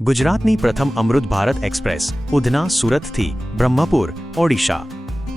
ગુજરાતની પ્રથમ અમૃત ભારત એક્સપ્રેસ, ઉધના સુરતથી બ્રહ્મપુર, ઓડિશા.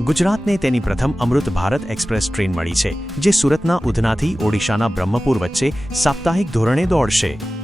ગુજરાતને તેની પ્રથમ અમૃત ભારત એક્સપ્રેસ ટ્રેન મળી છે, જે સુરતના ઉધનાથી ઓડિશાના બ્રહ્મપુર વચ્ચે સાપ્તાહિક ધોરણે દોડશે.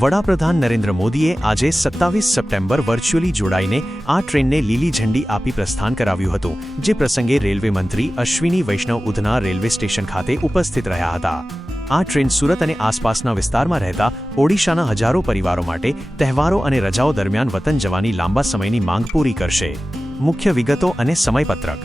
વડાપ્રધાન નરેન્દ્ર મોદીએ આજે સત્તાવીસ સપ્ટેમ્બર વર્ચ્યુઅલી જોડાઈને આ ટ્રેનને લીલી ઝંડી આપી પ્રસ્થાન કરાવ્યું હતું, જે પ્રસંગે રેલવે મંત્રી અશ્વિની વૈષ્ણવ ઉધના રેલવે સ્ટેશન ખાતે ઉપસ્થિત રહ્યા હતા. આ ટ્રેન સુરત અને આસપાસના વિસ્તારમાં રહેતા ઓડિશાના હજારો પરિવારો માટે તહેવારો અને રજાઓ દરમિયાન વતન જવાની લાંબા સમયની માંગ પૂરી કરશે. મુખ્ય વિગતો અને સમયપત્રક.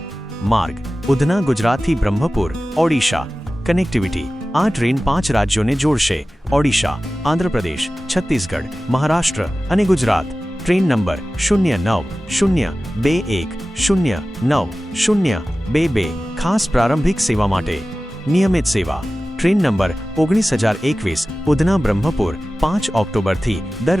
માર્ગ. ઉધના, ગુજરાતથી બ્રહ્મપુર, ઓડિશા. કનેક્ટિવિટી. આ ટ્રેન પાંચ રાજ્યોને જોડશે. ઓડિશા, આંધ્રપ્રદેશ, છત્તીસગઢ, મહારાષ્ટ્ર અને ગુજરાત. ટ્રેન નંબર શૂન્ય નવ, શૂન્ય બે એક, શૂન્ય નવ, શૂન્ય બે બે. ખાસ પ્રારંભિક સેવા માટે. નિયમિત સેવા. ટ્રેન નંબર ઓગણીસ હજાર એકવીસ, ઉધના બ્રહ્મપુર, પાંચ ઓક્ટોબરથી દર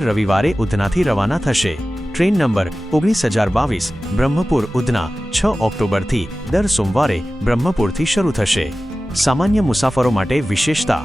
રવિવારે ઉધનાથી રવાના થશે. ટ્રેન નંબર ઓગણીસ હજાર બાવીસ, બ્રહ્મપુર, ઉધના, છ ઓક્ટોબરથી દર સોમવારે બ્રહ્મપુરથી શરૂ થશે. સામાન્ય મુસાફરો માટે વિશેષતા.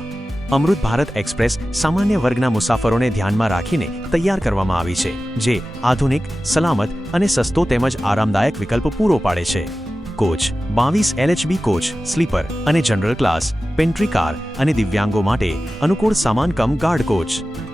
અમૃત ભારત એક્સપ્રેસ સામાન્ય વર્ગના મુસાફરોને ધ્યાનમાં રાખીને તૈયાર કરવામાં આવી છે, જે આધુનિક, સલામત અને સસ્તો તેમજ આરામદાયક વિકલ્પ પૂરો પાડે છે. કોચ, બાવીસ એલએચબી કોચ, સ્લીપર અને જનરલ ક્લાસ, પેન્ટ્રી કાર અને દિવ્યાંગો માટે અનુકૂળ સામાન કમ ગાર્ડ કોચ.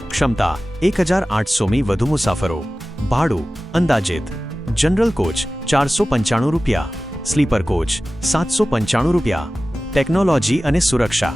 ક્ષમતા, એક હજાર આઠસોમી વધુ મુસાફરો. ભાડું, અંદાજિત. જનરલ કોચ, ચારસો પંચાણું રૂપિયા. સ્લીપર કોચ, સાતસો પંચાણું રૂપિયા. ટેકનોલોજી અને સુરક્ષા.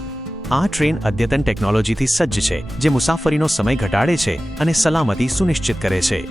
આ ટ્રેન અદ્યતન ટેકનોલોજીથી સજ્જ છે, જે મુસાફરીનો સમય ઘટાડે છે અને સલામતી સુનિશ્ચિત કરે છે.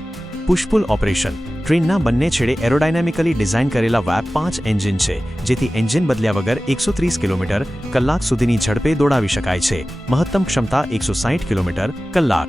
Push pull operation. ટ્રેનના બંને છેડે એરોડાયનેમિકલી ડિઝાઇન કરેલા વેબ પાંચ એન્જિન છે, જેથી એન્જિન બદલ્યા વગર એકસો ત્રીસ કિલોમીટર કલાક સુધીની ઝડપે દોડાવી શકાય છે. મહત્તમ ક્ષમતા એકસો સાહીઠ કિલોમીટર કલાક.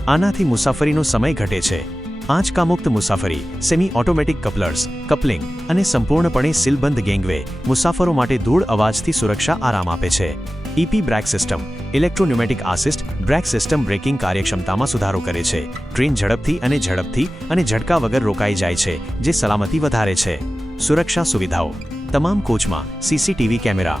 આનાથી મુસાફરીનો સમય ઘટે છે. આંચકામુક્ત મુસાફરી સેમી ઓટોમેટિક કપલર્સ કપલિંગ અને સંપૂર્ણપણે સીલબંધ ગેંગવે મુસાફરો માટે ધૂળ અવાજથી સુરક્ષા આરામ આપે છે. EP brake system electropneumatic assist brake system braking કાર્યક્ષમતામાં સુધારો કરે છે. ટ્રેન ઝડપથી અને ઝડપથી અને ઝટકા વગર રોકાઈ જાય છે, જે સલામતી વધારે છે. સુરક્ષા સુવિધાઓ, તમામ કોચમાં સીસીટીવી કેમેરા.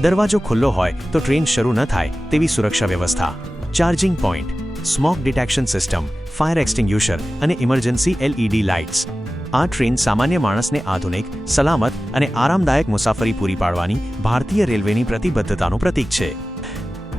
દરવાજો ખુલ્લો હોય તો ટ્રેન શરૂ ન થાય તેવી સુરક્ષા વ્યવસ્થા. Charging point smoke detection system, fire extinguisher અને ઇમરજન્સી એલઈડી લાઇટ્સ. આ ટ્રેન સામાન્ય માણસને આધુનિક, સલામત અને આરામદાયક મુસાફરી પૂરી પાડવાની ભારતીય રેલવેની પ્રતિબદ્ધતાનું પ્રતીક છે.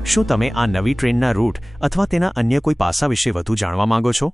શું તમે આ નવી ટ્રેનના રૂટ અથવા તેના અન્ય કોઈ પાસા વિશે વધુ જાણવા માંગો છો?